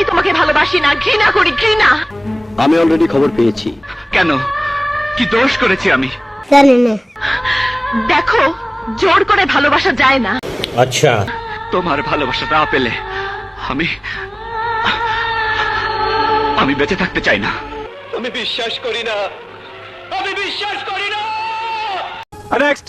আমি তোমাকে ভালোবাসি না ঘৃণা করি ঘৃণা। আমি অলরেডি খবর পেয়েছি। কেন? কি দোষ করেছি আমি? জানি না। দেখো জোর করে ভালোবাসা যায় না। আচ্ছা। তোমার ভালোবাসা না পেলে আমি আমি বেঁচে থাকতে চাই না। আমি বিশ্বাস করি না। আমি বিশ্বাস করি না। নেক্সট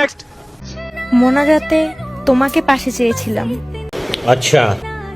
নেক্সট তোমাকে পাশে চেয়েছিলাম। আচ্ছা।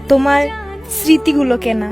তোমার স্মৃতিগুলোকে না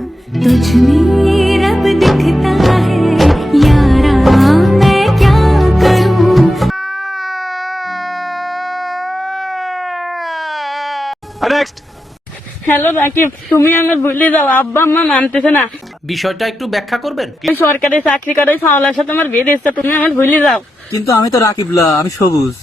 হ্যালো রাকিব তুমি আমার ভুলে যাও আব্বা আম্মা মানতেছে না। বিষয়টা একটু ব্যাখ্যা করবেন? সরকারি চাকরি করে সাওলার সাথে আমার তুমি আমার ভুলে যাও। কিন্তু আমি তো রাকিব লা আমি সবুজ।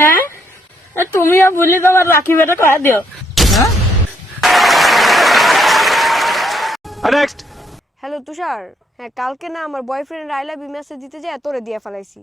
হ্যাঁ? তুমিও ভুলে যাও আর রাকিবের কয়া দিও। হ্যালো তুষার। হ্যাঁ কালকে না আমার বয়ফ্রেন্ড লাভ ইউ মেসেজ দিতে যায় তোরে দিয়ে ফেলাইছি।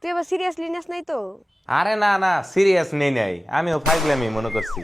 তুই এবার সিরিয়াসলি নেস নাই তো? আরে না না সিরিয়াস নেই নাই। আমিও ফাইজলামি মনে করছি।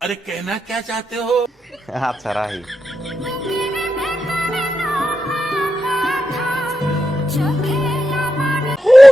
আরে কেনা কে চাতে হো? আচ্ছা রাহি।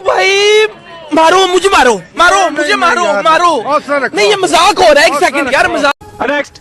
भाई मारो मुझे मारो मारो मुझे मारो मारो। नहीं ये मज़ाक हो रहा है एक सेकंड यार मज़ाक नेक्स्ट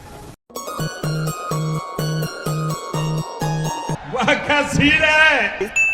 वाह क्या सीन है।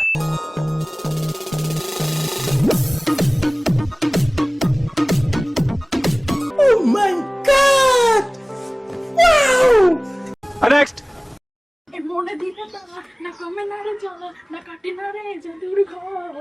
কমে না জ্বালা না কাটে না রে জাদুর ঘর।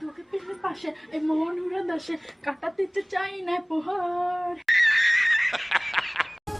তোকে পেলে পাশে এই মন উড়ে দাসে কাটা দিতে চাই না পোহার।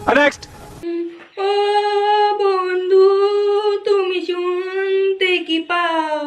নেক্সট ও বন্ধু তুমি শুনতে কি পাও?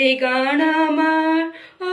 এই গান আমার ও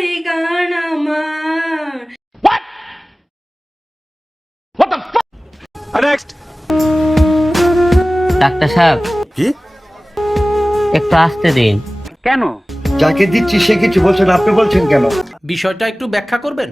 এই গান আমার। নেক্সট ডাক্তার সাহেব কি? একটু আসতে দিন। কেন? যাকে দিচ্ছি সে কিছু বলছেন আপনি বলছেন কেন? বিষয়টা একটু ব্যাখ্যা করবেন?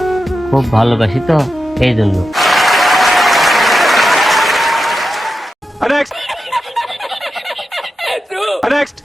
খুব ভালোবাসি তো এই জন্য। নেক্সট নেক্সট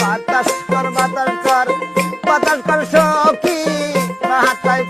বাতাস কর বাতাস কর বাতাস কর সখী মাথায়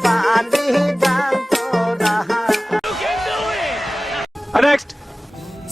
নেক্সট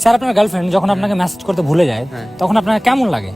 স্যার আপনার গার্লফ্রেন্ড যখন আপনাকে মেসেজ করতে ভুলে যায় তখন আপনার কেমন লাগে?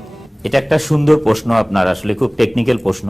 এটা একটা সুন্দর প্রশ্ন আপনার আসলে খুব টেকনিক্যাল প্রশ্ন।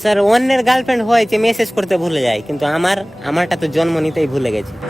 স্যার অন্যের গার্লফ্রেন্ড হয়েছে মেসেজ করতে ভুলে যায় কিন্তু আমার আমারটা তো জন্ম নিতেই ভুলে গেছে।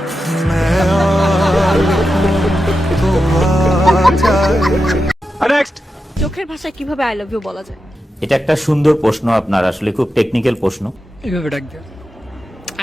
নেক্সট চোখের ভাষায় কীভাবে আই লাভ ইউ বলা যায়? এটা একটা সুন্দর প্রশ্ন আপনার আসলে খুব টেকনিক্যাল প্রশ্ন। এইভাবে ডাক দিও।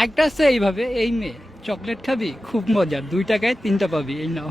একটা আছে এইভাবে এই মেয়ে। চকলেট খাবি? খুব মজার। দুই টাকায় তিনটা পাবি এই নাও।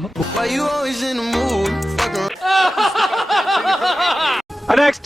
নেক্সট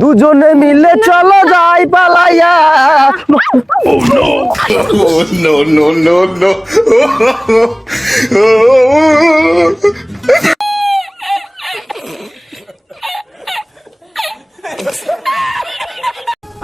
দুজনে মিলে চলো যাই পালাইয়া।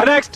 নেক্সট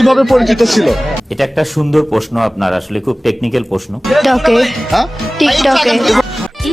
কীভাবে পরিচিত ছিল? এটা একটা সুন্দর প্রশ্ন আপনার আসলে খুব টেকনিক্যাল প্রশ্ন। টিকটকে। টিকটকে।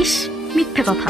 ইস মিথ্যে কথা।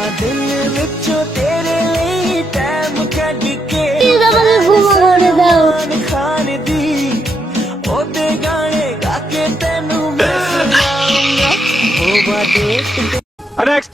নেক্সট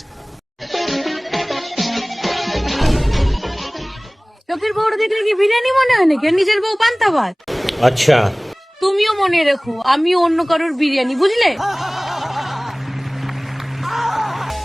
চোখের বউটা দেখলে কি বিরিয়ানি মনে হয় নাকি? নিজের বউ পান্তা ভাত। আচ্ছা। তুমিও মনে রেখো আমি অন্য কারোর বিরিয়ানি বুঝলে?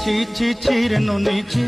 চি চি চির নুনি চি